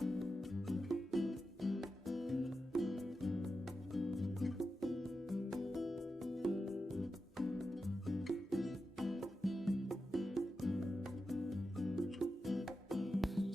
ส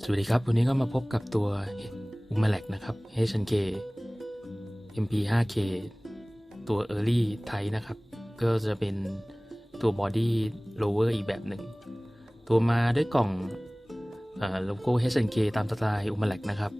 วัสดีครับ วันนี้ก็มาพบกับตัว u m a l e c นะครับ HNK MP5K ตัว Early Type นะครับ ก็จะเป็นตัว Body Lower อีกแบบหนึ่ง ตัวมาด้วยกล่อง โลโก้ HNK ตามสไตล์ u m a l e c นะครับ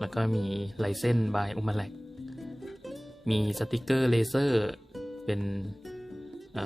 แล้วก็มีลายเส้น by u m a l e c มีสติกเกอร์เลเซอร์เป็นอ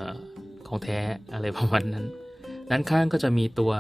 ของแท้อะไรประมาณนั้น ด้านข้างก็จะมีตัว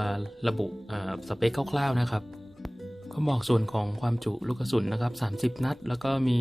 ระบุสเปคคร่าวๆนะครับ ก็บอกส่วนของความจุลูกกระสุนนะครับ 30 นัด แล้วก็มี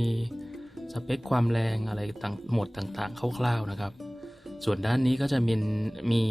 สเปคความแรงอะไรต่างหมดต่างๆคร่าวๆนะครับ ส่วนด้านนี้ก็จะมีมี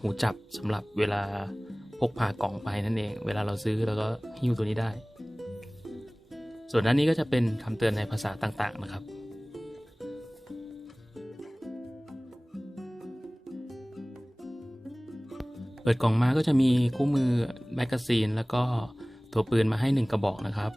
หูจับสำหรับเวลา พกพากล่องไปนั่นเอง เวลาเราซื้อแล้วก็หิ้วตัวนี้ได้ ส่วนด้านนี้ก็จะเป็นคำเตือนในภาษาต่างๆนะครับเปิดกล่องมาก็จะมีคู่มือแมกกาซีนแล้วก็ตัวปืนมาให้หนึ่งกระบอกนะครับ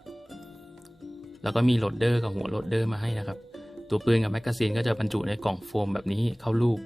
แล้วก็มีโหลดเดอร์กับหัวโหลดเดอร์มาให้นะครับ ตัวปืนกับแมกกาซีนก็จะบรรจุในกล่องโฟมแบบนี้เข้าลูก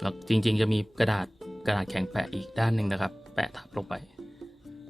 แล้วจริงๆ จะมีกระดาษ กระดาษแข็งแปะอีกด้านหนึ่งนะครับ แปะทับลงไป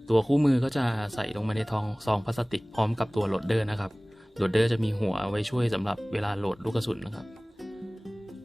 ตัวคู่มือก็จะใส่ลงมาในทองซองพลาสติกพร้อมกับตัวโหลดเดอร์นะครับโหลดเดอร์จะมีหัวไว้ช่วยสำหรับเวลาโหลดลูกกระสุนนะครับ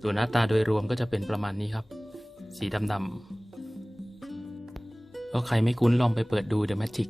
ตัวหน้าตาโดยรวมก็จะเป็นประมาณนี้ครับ สีดำๆก็ใครไม่คุ้นลองไปเปิดดู The Magic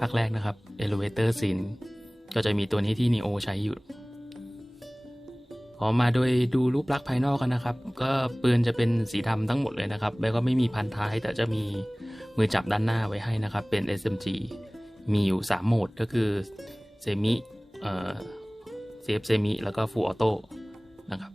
ภาคแรกนะครับ Elevator Scene ก็จะมีตัวนี้ที่ Neo ใช้อยู่ พอมาโดยดูรูปลักษณ์ภายนอกกันนะครับ ก็ปืนจะเป็นสีดำทั้งหมดเลยนะครับ แล้วก็ไม่มีพันท้ายแต่จะมีมือจับด้านหน้าไว้ให้นะครับ เป็น SMG มีอยู่ 3 โหมดก็คือเซมิเอ่อเซฟเซมิแล้วก็ฟูลออโต้นะครับ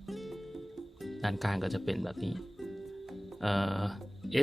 ด้านกลางก็จะเป็นแบบนี้เอ่อ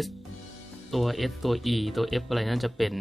S ตัว S ตัว E ตัว F อะไรนั่นจะเป็น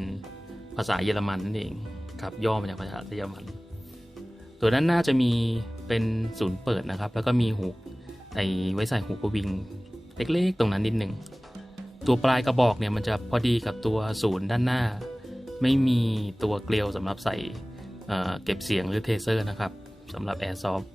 ภาษาเยอรมันนั่นเองครับย่อมาจากภาษาเยอรมัน ตัวด้านหน้าจะมี เป็นศูนย์เปิดนะครับ แล้วก็มีหูไอไว้ใส่หูกระวิงเล็กๆ ตรงนั้นนิดหนึ่งตัวปลายกระบอกเนี่ยมันจะพอดีกับตัวศูนย์ด้านหน้า ไม่มีตัวเกลียวสำหรับใส่เเก็บเสียงหรือเทเซอร์นะครับสำหรับ Airsoft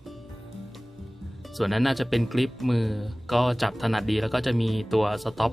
ส่วนนั้นน่าจะเป็นกริปมือก็จับถนัดดีแล้วก็จะมีตัวสต็อป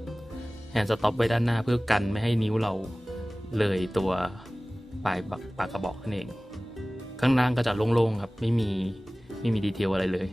แฮนด์สต็อปไว้ด้านหน้าเพื่อกันไม่ให้นิ้วเราเลยตัวปลายปากกระบอกนั่นเอง ข้างล่างก็จะโล่งๆครับ ไม่มี ไม่มีดีเทลอะไรเลย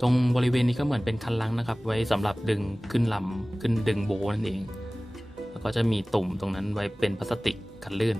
ตรงบริเวณนี้ก็เหมือนเป็นคันลังนะครับ ไว้สำหรับดึงขึ้นลำขึ้นดึงโบนั่นเอง แล้วก็จะมีตุ่มตรงนั้นไว้เป็นพลาสติกกันลื่น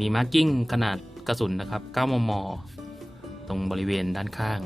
มีมาร์กิ้งขนาดกระสุนนะครับ 9 มม ตรงบริเวณด้านข้าง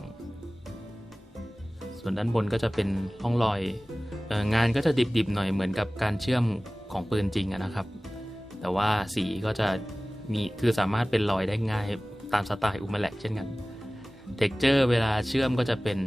ส่วนด้านบนก็จะเป็นร่องรอยอองานก็จะดิบๆหน่อยเหมือนกับการเชื่อมของปืนจริงนะครับ แต่ว่าสีก็จะมีคือสามารถเป็นรอยได้ง่ายตามสไตล์อุมาแลกเช่นกัน เท็กเจอร์เวลาเชื่อมก็จะเป็น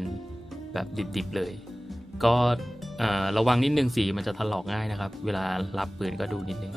แบบดิบๆเลย ก็ระวังนิดนึงสีมันจะถลอกง่ายนะครับ เวลารับปืนก็ดูนิดนึง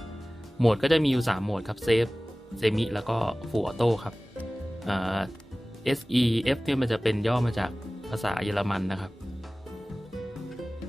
โหมดก็จะมีอยู่ 3 โหมดครับเซฟเซมิแล้วก็ฟูออโต้ครับ SE F เนี่ยมันจะเป็นย่อมาจากภาษาเยอรมันนะครับ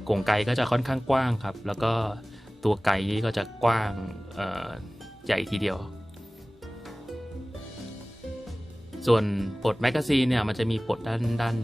กงไกก็จะค่อนข้างกว้างครับ แล้วก็ตัวไกนี้ก็จะกว้างใหญ่ทีเดียว ส่วนปลดแมกกาซีนเนี่ยมันจะมีปลดด้านด้าน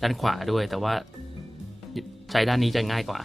ด้านขวาด้วย แต่ว่าใช้ด้านนี้จะง่ายกว่า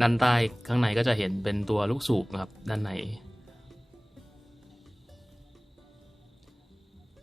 ด้านใต้ข้างในก็จะเห็นเป็นตัวลูกสูบครับ ด้านใน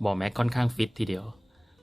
บอแม็กค่อนข้างฟิตทีเดียว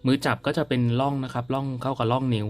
มือจับก็จะเป็นล่องนะครับล่องเข้ากับล่องนิ้ว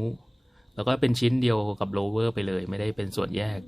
แล้วก็เป็นชิ้นเดียวกับโลเวอร์ไปเลย ไม่ได้เป็นส่วนแยก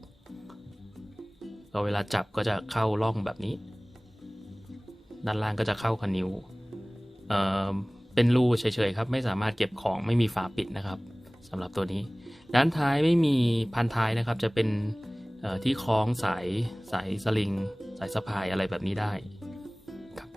ก็เวลาจับก็จะเข้าล่องแบบนี้ ด้านล่างก็จะเข้ากับนิ้วเเป็นรูเฉยๆครับ ไม่สามารถเก็บของไม่มีฝาปิดนะครับสำหรับตัวนี้ ด้านท้ายไม่มีพันท้ายนะครับ จะเป็นที่คล้องสายสายสลิง สายสะพายอะไรแบบนี้ได้ครับ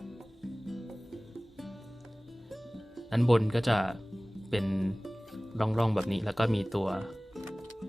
ด้านบนก็จะเป็นร่องๆแบบนี้ แล้วก็มีตัว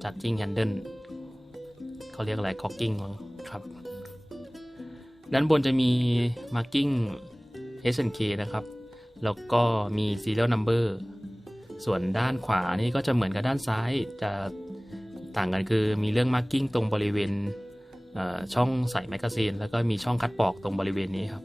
จัดจิ้งแฮนเดิลเขาเรียกอะไรคอกกิ้งครับ ด้านบนจะมี marking H&K นะครับ แล้วก็มี serial number ส่วนด้านขวานี่ก็จะเหมือนกับด้านซ้ายจะต่างกันคือมีเรื่องมาร์กิ้งตรงบริเวณช่องใส่แมกกาซีนแล้วก็มีช่องคัดปอกตรงบริเวณนี้ครับ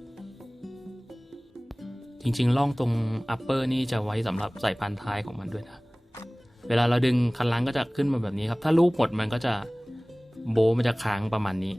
จริงๆล่องตรง upper นี่จะไว้สำหรับใส่พันท้ายของมันด้วยนะ เวลาเราดึงคันล้างก็จะขึ้นมาแบบนี้ครับ ถ้าลูกหมดมันก็จะโบมันจะค้างประมาณนี้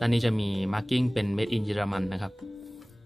ด้านนี้จะมีมาร์กิ้งเป็น made in เยอรมันนะครับ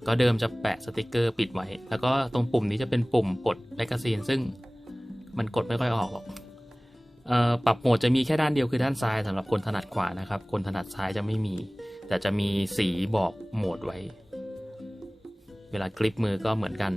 ก็เดิมจะแปะสติกเกอร์ปิดไว้ แล้วก็ตรงปุ่มนี้จะเป็นปุ่มปลดแมกกาซีนซึ่งมันกดไม่ค่อยออกหรอกปรับโหมดจะมีแค่ด้านเดียวคือด้านซ้ายสำหรับคนถนัดขวานะครับ คนถนัดซ้ายจะไม่มี แต่จะมีสีบอกโหมดไว้ เวลากริปมือก็เหมือนกัน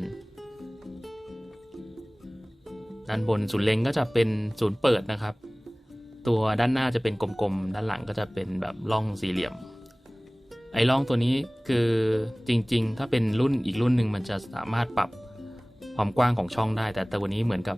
ด้านบนศูนย์เล็งก็จะเป็นศูนย์เปิดนะครับ ตัวด้านหน้าจะเป็นกลมๆ ด้านหลังก็จะเป็นแบบร่องสี่เหลี่ยม ไอ้ร่องตัวนี้คือจริง ๆ ถ้าเป็นรุ่นอีกรุ่นหนึ่งมันจะสามารถปรับความกว้างของช่องได้ แต่ตัวนี้เหมือนกับ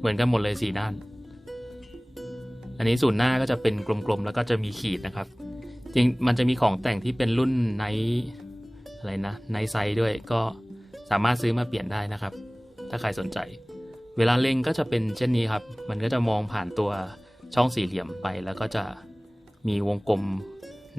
เหมือนกันหมดเลยสี่ด้าน อันนี้ศูนหน้าก็จะเป็นกลมๆ แล้วก็จะมีขีดนะครับ จริงมันจะมีของแต่งที่เป็นรุ่นไนอะไรนะไนไซด้วยก็สามารถซื้อมาเปลี่ยนได้นะครับ ถ้าใครสนใจ เวลาเล็งก็จะเป็นเช่นนี้ครับ มันก็จะมองผ่านตัวช่องสี่เหลี่ยมไป แล้วก็จะมีวงกลม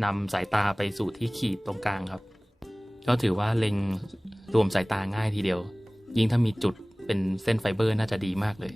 นำสายตาไปสู่ที่ขีดตรงกลางครับ ก็ถือว่าเล็งรวมสายตาง่ายทีเดียว ยิ่งถ้ามีจุดเป็นเส้นไฟเบอร์น่าจะดีมากเลย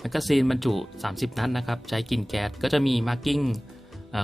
แมกกาซีนบรรจุ 30 นัดนะครับ ใช้กินแก๊สก็จะมีมาร์กิ้ง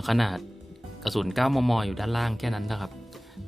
ขนาดกระสุน 9 มม อยู่ด้านล่างแค่นั้นนะครับ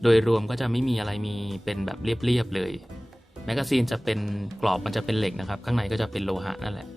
โดยรวมก็จะไม่มีอะไรมีเป็นแบบเรียบๆเลย แมกกาซีนจะเป็นกรอบมันจะเป็นเหล็กนะครับ ข้างในก็จะเป็นโลหะนั่นแหละ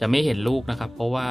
จะไม่เห็นลูกนะครับ เพราะว่า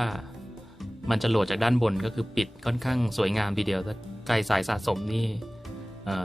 มันจะโหลดจากด้านบนก็คือปิดค่อนข้างสวยงามทีเดียวถ้าไกลสายสะสมนี่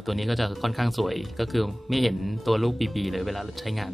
ตัวนี้ก็จะค่อนข้างสวยก็คือไม่เห็นตัวลูกปีๆเลยเวลาใช้งาน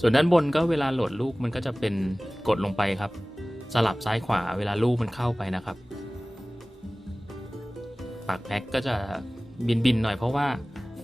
ส่วนด้านบนก็เวลาโหลดลูกมันก็จะเป็นกดลงไปครับ สลับซ้ายขวาเวลาลูกมันเข้าไปนะครับปากแม็กก็จะบินบินหน่อยเพราะว่า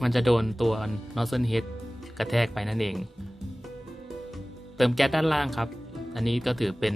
มันจะโดนตัวนอสเซนเฮดกระแทกไปนั่นเอง เติมแก๊สด้านล่างครับ อันนี้ก็ถือเป็น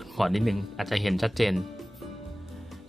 จุดหอดนิดนึงอาจจะเห็นชัดเจน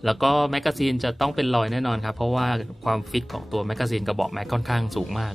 แล้วก็แมกกาซีนจะต้องเป็นรอยแน่นอนครับ เพราะว่าความฟิตของตัวแมกกาซีนกระบอกแม็กค่อนข้างสูงมาก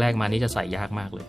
แรก ๆ มานี่จะใส่ยากมากเลย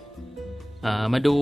มาดู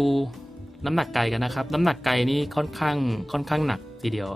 น้ำหนักไกกันนะครับ น้ำหนักไกนี่ค่อนข้างค่อนข้างหนักทีเดียว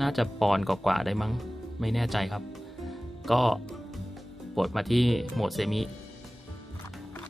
น่าจะปอนกว่าได้มั้ง ไม่แน่ใจครับ ก็ปลดมาที่โหมดเซมิ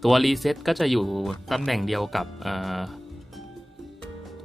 ตัวรีเซ็ตก็จะอยู่ตำแหน่งเดียวกับ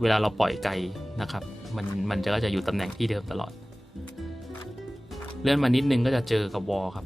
เวลาเราปล่อยไกนะครับ มันมันจะก็จะอยู่ตำแหน่งที่เดิมตลอด เลื่อนมานิดนึงก็จะเจอกับวอลครับ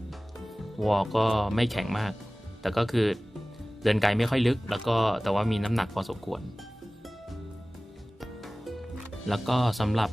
วอลก็ไม่แข็งมาก แต่ก็คือเดินไกลไม่ค่อยลึก แล้วก็แต่ว่ามีน้ำหนักพอสมควร แล้วก็สำหรับ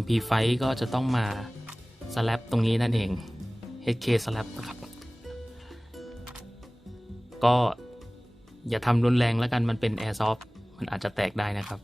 MP ไฟก็จะต้องมาสแลับตรงนี้นั่นเอง HK สลับนะครับ ก็อย่าทำรุนแรงแล้วกันมันเป็น Airsoft มันอาจจะแตกได้นะครับ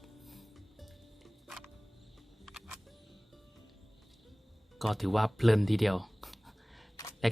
ก็ถือว่าเพลินทีเดียว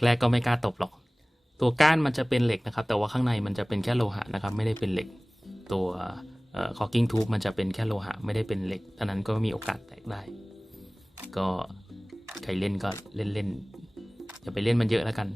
แรก ๆ ก็ไม่กล้าตบหรอก ตัวก้านมันจะเป็นเหล็กนะครับ แต่ว่าข้างในมันจะเป็นแค่โลหะนะครับ ไม่ได้เป็นเหล็ก ตัวคอกิ้งทูบมันจะเป็นแค่โลหะไม่ได้เป็นเหล็กดังนั้นก็มีโอกาสแตกได้ ก็ใครเล่นก็เล่นเล่นอย่าไปเล่นมันเยอะแล้วกัน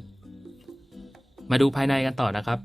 มาดูภายในกันต่อนะครับ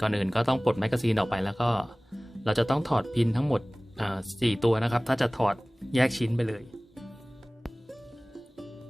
ก่อนอื่นก็ต้องปลดแมกกาซีนออกไปแล้วก็ เราจะต้องถอดพินทั้งหมดสี่ตัวนะครับ ถ้าจะถอดแยกชิ้นไปเลย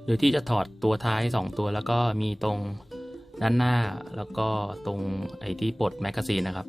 หรือที่จะถอดตัวท้าย 2 ตัวแล้วก็มีตรงด้านหน้าแล้วก็ตรงไอ้ที่ปลดแมกกาซีนนะครับ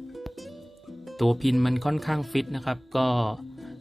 ตัวพินมันค่อนข้างฟิตนะครับ ก็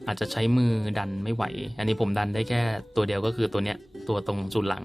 อาจจะใช้มือดันไม่ไหว อันนี้ผมดันได้แค่ตัวเดียวก็คือตัวเนี้ยตัวตรงจุดหลัง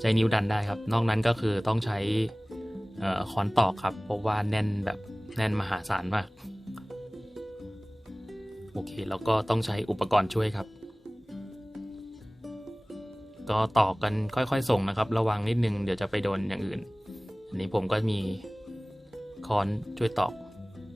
ใช้นิ้วดันได้ครับ นอกนั้นก็คือต้องใช้คอนตอกครับ เพราะว่าแน่นแบบแน่นมหาศาลมาก โอเคแล้วก็ต้องใช้อุปกรณ์ช่วยครับ ก็ต่อกันค่อยๆส่งนะครับ ระวังนิดนึงเดี๋ยวจะไปโดนอย่างอื่น อันนี้ผมก็มีค้อนช่วยตอก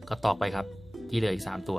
ก็ตอกไปครับ ที่เหลืออีก 3 ตัว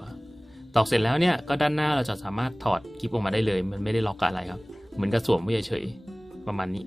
ตอกเสร็จแล้วเนี่ยก็ด้านหน้าเราจะสามารถถอดคลิปออกมาได้เลย มันไม่ได้ล็อกอะไรครับ เหมือนกระสวมไว้เฉยๆประมาณนี้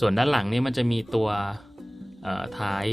ส่วนด้านหลังนี่มันจะมีตัวท้าย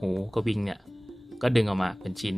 หูกระวิงเนี่ยก็ดึงออกมาเป็นชิ้น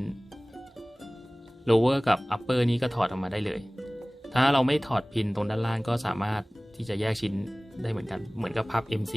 lower กับ upper นี้ก็ถอดออกมาได้เลย ถ้าเราไม่ถอดพินตรงด้านล่างก็สามารถที่จะแยกชิ้นได้เหมือนกัน เหมือนกับพับ M4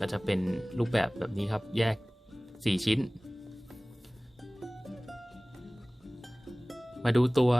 ก็จะเป็นรูปแบบแบบนี้ครับ แยก 4 ชิ้น มาดูตัว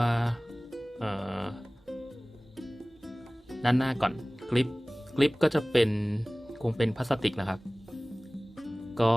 ด้านหน้าก่อนคลิปคลิปก็จะเป็นคงเป็นพลาสติกนะครับ ก็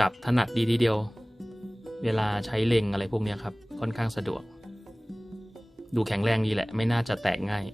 จับถนัดดีทีเดียว เวลาใช้เล็งอะไรพวกนี้ครับ ค่อนข้างสะดวก ดูแข็งแรงดีแหละ ไม่น่าจะแตกง่าย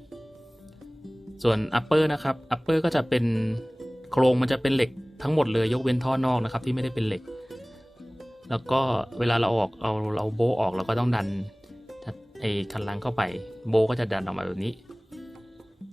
ส่วน upper นะครับ upper ก็จะเป็นโครงมันจะเป็นเหล็กทั้งหมดเลยยกเว้นท่อนอกนะครับ ที่ไม่ได้เป็นเหล็ก แล้วก็เวลาเราออกเอาเราโบออกเราก็ต้องดันไอ้คันลังเข้าไป โบก็จะดันออกมาแบบนี้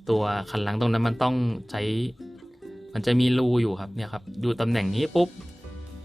ตัวคันลังตรงนั้นมันต้องใช้ มันจะมีรูอยู่ครับเนี่ยครับ ดูตำแหน่งนี้ปุ๊บ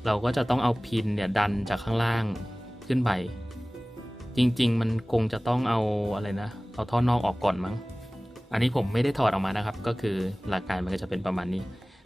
เราก็จะต้องเอาพินเนี่ยดันจากข้างล่างขึ้นไป จริง ๆ มันคงจะต้องเอาอะไรนะ เอาท่อนอกออกก่อนมั้ง อันนี้ผมไม่ได้ถอดออกมานะครับ ก็คือหลักการมันก็จะเป็นประมาณนี้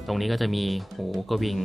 ตรงนี้ก็จะมีหูกระวิง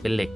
เป็นเหล็ก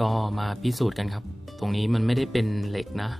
ก็มาพิสูจน์กันครับ ตรงนี้มันไม่ได้เป็นเหล็กนะ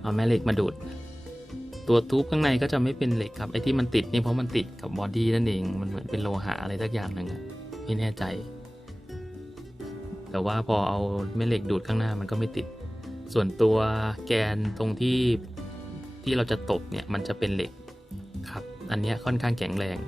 เอาแม่เหล็กมาดูด ตัวทูบข้างในก็จะไม่เป็นเหล็กครับไอ้ที่มันติดนี่เพราะมันติดกับบอดี้นั่นเองมันเหมือนเป็นโลหะอะไรสักอย่างหนึ่งไม่แน่ใจ แต่ว่าพอเอาแม่เหล็กดูดข้างหน้ามันก็ไม่ติด ส่วนตัวแกนตรงที่ที่เราจะตบเนี่ยมันจะเป็นเหล็กครับ อันนี้ค่อนข้างแข็งแรง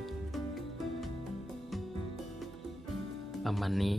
ประมาณนี้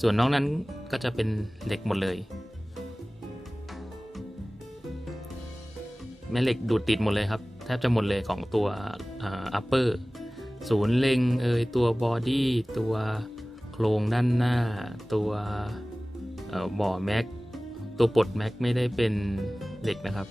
ส่วนนอกนั้นก็จะเป็นเหล็กหมดเลย แม่เหล็กดูดติดหมดเลยครับ แทบจะหมดเลยของตัวอัปเปอร์ศูนย์เล็งเอยตัวบอดี้ตัวโครงด้านหน้า ตัวบ่อแม็กตัวปลดแม็กไม่ได้เป็นเหล็กนะครับ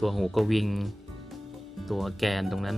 ตัวหูกระวิง ตัวแกนตรงนั้น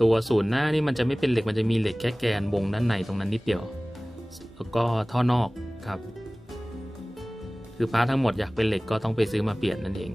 ตัวศูนย์หน้านี่มันจะไม่เป็นเหล็กมันจะมีเหล็กแค่แกนวงด้านในตรงนั้นนิดเดียว แล้วก็ท่อนอกครับ คือพาร์ททั้งหมดอยากเป็นเหล็กก็ต้องไปซื้อมาเปลี่ยนนั่นเอง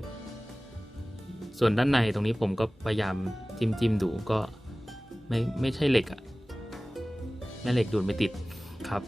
ส่วนด้านในตรงนี้ผมก็พยายามจิ้มจิ้มดูก็ไม่ไม่ใช่เหล็กอะแม่เหล็กดูดไม่ติดครับ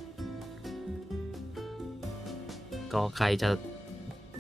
ก็ใครจะ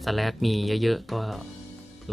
สแลกมีเยอะๆ ก็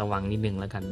ระวังนิดนึงแล้วกัน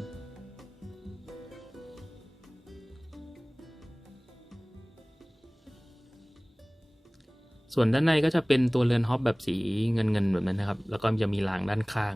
ส่วนด้านในก็จะเป็นตัวเรือนฮอปแบบสีเงินเงินแบบนั้นนะครับ แล้วก็จะมีรางด้านข้าง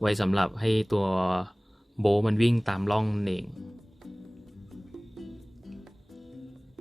ไว้สำหรับให้ตัว โบมันวิ่งตามร่องเอง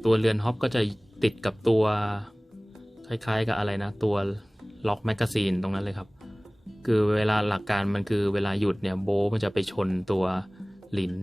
ตัวเรือนฮอปก็จะติดกับตัว คล้ายๆกับอะไรนะ ตัวล็อกแมกกาซีนตรงนั้นเลยครับ คือเวลาหลักการมันคือเวลาหยุดเนี่ยโบมันจะไปชนตัวลิ้น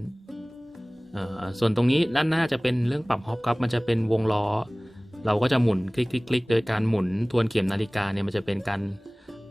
ส่วนตรงนี้ด้านหน้าจะเป็นเรื่องปรับฮอปครับ มันจะเป็นวงล้อ เราก็จะหมุนคลิกๆโดยการหมุนทวนเข็มนาฬิกาเนี่ยมันจะเป็นการ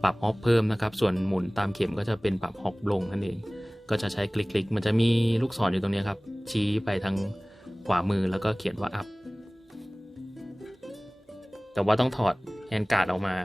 ปรับฮอปเพิ่มนะครับ ส่วนหมุนตามเข็มก็จะเป็นปรับฮอปลงนั่นเอง ก็จะใช้คลิกๆ มันจะมีลูกศรออยู่ตรงนี้ครับ ชี้ไปทางขวามือแล้วก็เขียนว่า up แต่ว่าต้องถอดแฮนการ์ดออกมา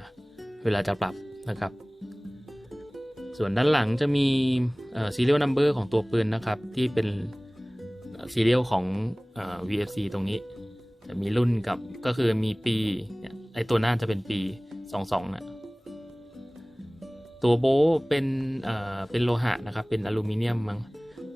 เวลาจะปรับนะครับ ส่วนด้านหลังจะมี serial number ของตัวปืนนะครับ ที่เป็น serial ของ VFC ตรงนี้ จะมีรุ่นกับก็คือมีปีเนี่ยไอตัวหน้าจะเป็นปี 22นะ ตัวโบเป็นเอ่อเป็นโลหะนะครับ เป็นอลูมิเนียมมั้ง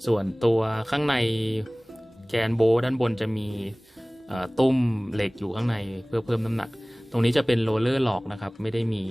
ส่วนตัวข้างในแกนโบด้านบนจะมีตุ้มเหล็กอยู่ข้างในเพื่อเพิ่มน้ำหนัก ตรงนี้จะเป็นโรลเลอร์หลอกนะครับ ไม่ได้มี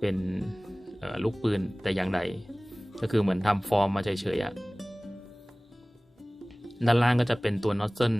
เป็นลูกปืนแต่อย่างใด ก็คือเหมือนทำฟอร์มมาเฉยๆอะด้านล่างก็จะเป็นตัวนอตเซน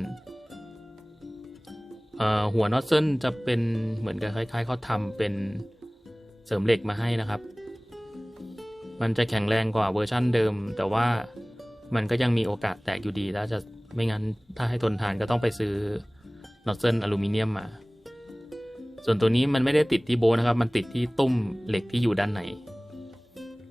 หัวนอตเซนจะเป็นเหมือนกับคล้ายๆเขาทำเป็นเสริมเหล็กมาให้นะครับ มันจะแข็งแรงกว่าเวอร์ชั่นเดิม แต่ว่ามันก็ยังมีโอกาสแตกอยู่ดี ถ้าจะไม่งั้นถ้าให้ทนทานก็ต้องไปซื้อนอตเซนอลูมิเนียมมา ส่วนตัวนี้มันไม่ได้ติดที่โบนะครับ มันติดที่ตุ้มเหล็กที่อยู่ด้านใน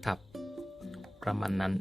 ครับ ประมาณนั้น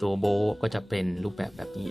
ตัวโบก็จะเป็นรูปแบบแบบนี้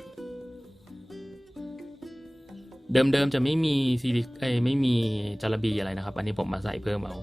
เดิมๆจะไม่มีซีลิไอไม่มีจารบีอะไรนะครับ อันนี้ผมมาใส่เพิ่มเอา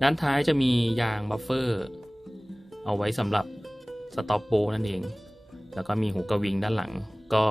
ด้านท้ายจะมียางบัฟเฟอร์เอาไว้สำหรับสต็อปโบนั่นเอง แล้วก็มีหูกระวิงด้านหลังก็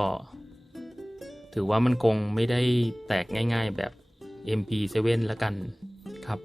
ถือว่ามันคงไม่ได้แตกง่ายๆแบบ MP7 ล้วกันครับ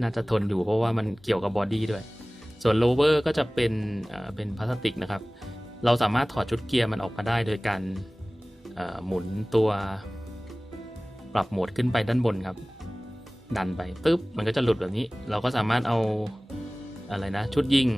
น่าจะทนอยู่เพราะว่ามันเกี่ยวกับบอดี้ด้วย ส่วนโลเวอร์ก็จะเป็นเป็นพลาสติกนะครับ เราสามารถถอดชุดเกียร์มันออกมาได้โดยการหมุนตัวปรับโหมดขึ้นไปด้านบนครับ ดันไปปึ๊บมันก็จะหลุดแบบนี้ เราก็สามารถเอาอะไรนะ ชุดยิง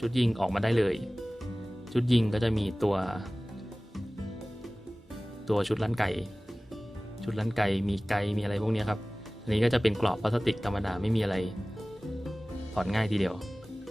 ชุดยิงออกมาได้เลย ชุดยิงก็จะมีตัว ตัวชุดลั่นไก่ ชุดลั่นไก่มีไกมีอะไรพวกนี้ครับ อันนี้ก็จะเป็นกรอบพลาสติกธรรมดาไม่มีอะไรถอดง่ายทีเดียว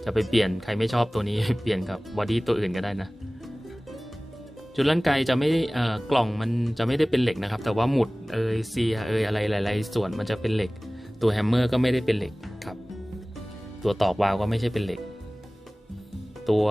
จะไปเปลี่ยนใครไม่ชอบตัวนี้เปลี่ยนกับบอดี้ตัวอื่นก็ได้นะ จุดลั่นไกจะไม่กล่องมันจะไม่ได้เป็นเหล็กนะครับ แต่ว่าหมุดเอยเซียเอยอะไรหลาย ๆ ส่วนมันจะเป็นเหล็ก ตัวแฮมเมอร์ก็ไม่ได้เป็นเหล็กครับ ตัวตอกวาล์วก็ไม่ใช่เป็นเหล็ก ตัว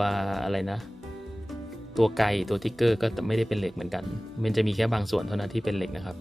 อะไรนะ ตัวไกตัวทิกเกอร์ก็ไม่ได้เป็นเหล็กเหมือนกัน มันจะมีแค่บางส่วนเท่านั้นที่เป็นเหล็กนะครับ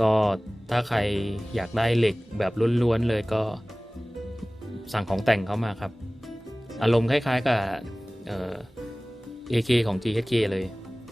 ก็ถ้าใครอยากได้เหล็กแบบล้วน ๆ เลยก็สั่งของแต่งเข้ามาครับ อารมณ์คล้ายๆกับเอ่อ AK ของ GHK เลย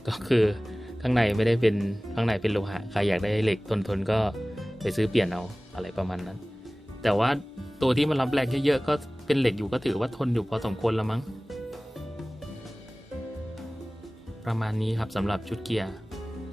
ก็คือข้างในไม่ได้เป็นข้างในเป็นโลหะใครอยากได้เหล็กทนๆก็ไปซื้อเปลี่ยนเอาอะไรประมาณนั้น แต่ว่าตัวที่มันรับแรงเยอะๆก็เป็นเหล็กอยู่ก็ถือว่าทนอยู่พอสมควรแล้วมั้ง ประมาณนี้ครับสำหรับชุดเกียร์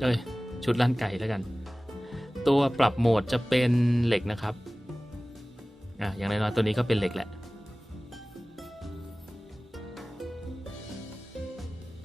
เอ้ยชุดลั่นไก่แล้วกัน ตัวปรับโหมดจะเป็นเหล็กนะครับอะอย่างน้อยๆตัวนี้ก็เป็นเหล็กแหละ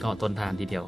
ก็ทนทานทีเดียว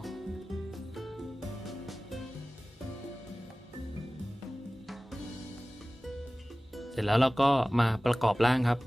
เสร็จแล้วเราก็มาประกอบร่างครับ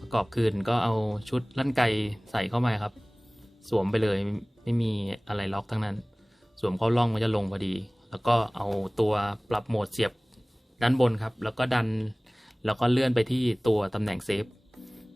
ประกอบคืนก็เอาชุดลั่นไกใส่เข้ามาครับ สวมไปเลยไม่มีอะไรล็อกทั้งนั้น สวมเข้าร่องมันจะลงพอดี แล้วก็เอาตัวปรับโหมดเสียบด้านบนครับ แล้วก็ดันแล้วก็เลื่อนไปที่ตัวตำแหน่งเซฟ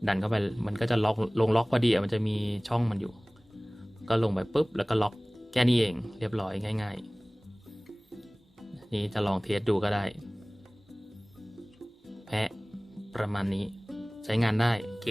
ดันเข้าไปมันก็จะล็อกลงล็อกพอดีมันจะมีช่องมันอยู่ ก็ลงไปปุ๊บ แล้วก็ล็อกแค่นี้เองเรียบร้อยง่าย ๆ นี่จะลองเทสดูก็ได้ แพะประมาณนี้ใช้งานได้โอเค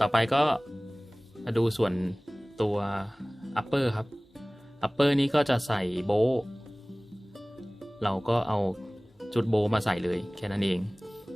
ต่อไปก็มาดูส่วนตัว upper ครับ upper นี้ก็จะใส่โบ เราก็เอาจุดโบมาใส่เลยแค่นั้นเอง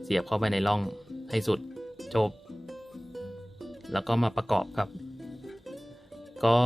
เสียบเข้าไปในร่องให้สุดจบ แล้วก็มาประกอบครับ ก็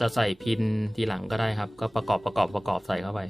จะใส่พินทีหลังก็ได้ครับ ก็ประกอบประกอบประกอบใส่เข้าไป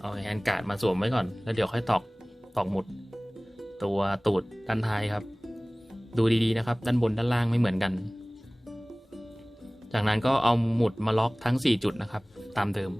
เอาแฮนด์การ์ดมาสวมไว้ก่อน แล้วเดี๋ยวค่อยตอกตอกหมุด ตัวตูดด้านท้ายครับ ดูดีๆนะครับ ด้านบนด้านล่างไม่เหมือนกัน จากนั้นก็เอาหมุดมาล็อกทั้ง 4 จุดนะครับ ตามเดิม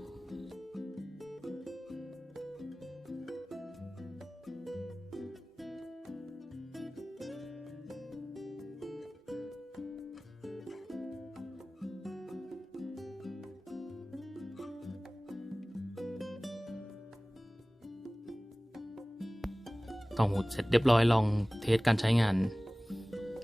ต่อหมุดเสร็จเรียบร้อยลองเทสการใช้งาน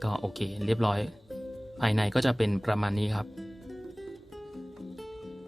ก็โอเค เรียบร้อย ภายในก็จะเป็นประมาณนี้ครับ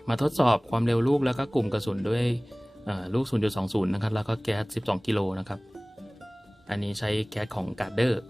มาทดสอบความเร็วลูกแล้วก็กลุ่มกระสุนด้วยลูก 0.20 นะครับ แล้วก็แก๊ส 12 กิโลนะครับ อันนี้ใช้แก๊สของการ์เดอร์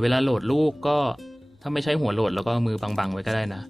เวลาโหลดลูกก็ถ้าไม่ใช้หัวโหลดแล้วก็มือบังๆไว้ก็ได้นะ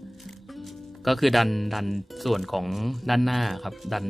ก็คือดันดันส่วนของด้านหน้าครับ ดัน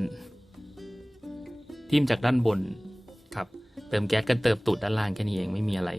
ทิ่มจากด้านบนครับ เติมแก๊สกันเติมตูดด้านล่างแค่นี้เองไม่มีอะไร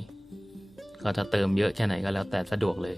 ก็จะเติมเยอะแค่ไหนก็แล้วแต่สะดวกเลย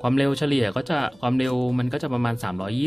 ความเร็วเฉลี่ยก็จะความเร็วมันก็จะประมาณ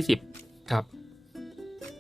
320 ครับ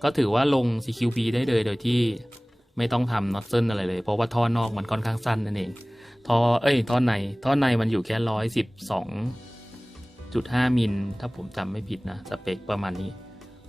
ก็ถือว่าลง CQB ได้เลยโดยที่ไม่ต้องทำน็อตเซิลอะไรเลย เพราะว่าท่อนอกมันค่อนข้างสั้นนั่นเองท่อเอ้ยท่อในท่อในมันอยู่แค่ร้อยสิบสอง จุดห้ามิล ถ้าผมจำไม่ผิดนะ สเปคประมาณนี้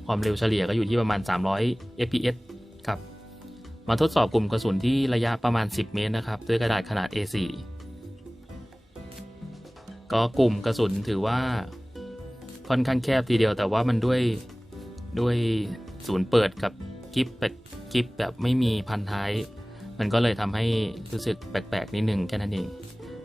ความเร็วเฉลี่ยก็อยู่ที่ประมาณ 300 fps ครับ มาทดสอบกลุ่มกระสุนที่ระยะประมาณ 10 เมตรนะครับ ด้วยกระดาษขนาด A4 ก็กลุ่มกระสุนถือว่าค่อนข้างแคบทีเดียว แต่ว่ามันด้วยด้วยศูนย์เปิดกับกิฟแบบกิฟแบบไม่มีพันท้าย มันก็เลยทำให้รู้สึกแปลกๆนิดนึงแค่นั้นเอง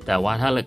แต่ว่าถ้าเรา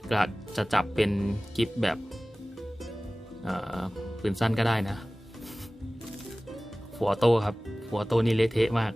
จะจับเป็นกิฟแบบ ปืนสั้นก็ได้นะฟัวโตครับฟัวโตนี่เละเทะมาก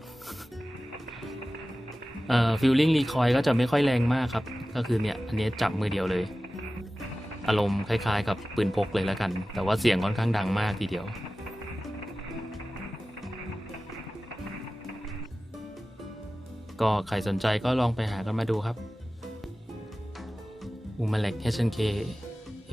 ฟิลลิ่งรีคอยก็จะไม่ค่อยแรงมากครับ ก็คือเนี่ย อันนี้จับมือเดียวเลย อารมณ์คล้ายๆ กับปืนพกเลยแล้วกัน แต่ว่าเสียงค่อนข้างดังมากทีเดียวก็ใครสนใจก็ลองไปหากันมาดูครับ u m a l e k HNK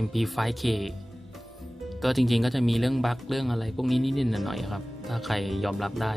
MP5K ก็จริงๆ ก็จะมีเรื่องบั๊กเรื่องอะไร พวกนี้นิดๆหน่อยๆครับ ถ้าใครยอมรับได้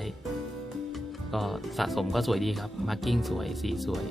ก็สะสมก็สวยดีครับ มาร์กิ้งสวย สีสวย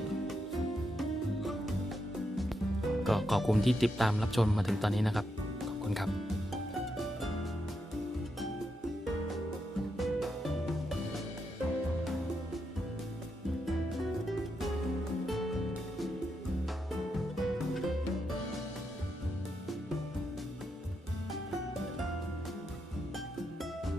ก็ขอบคุณที่ติดตามรับชมมาถึงตอนนี้นะครับ ขอบคุณครับ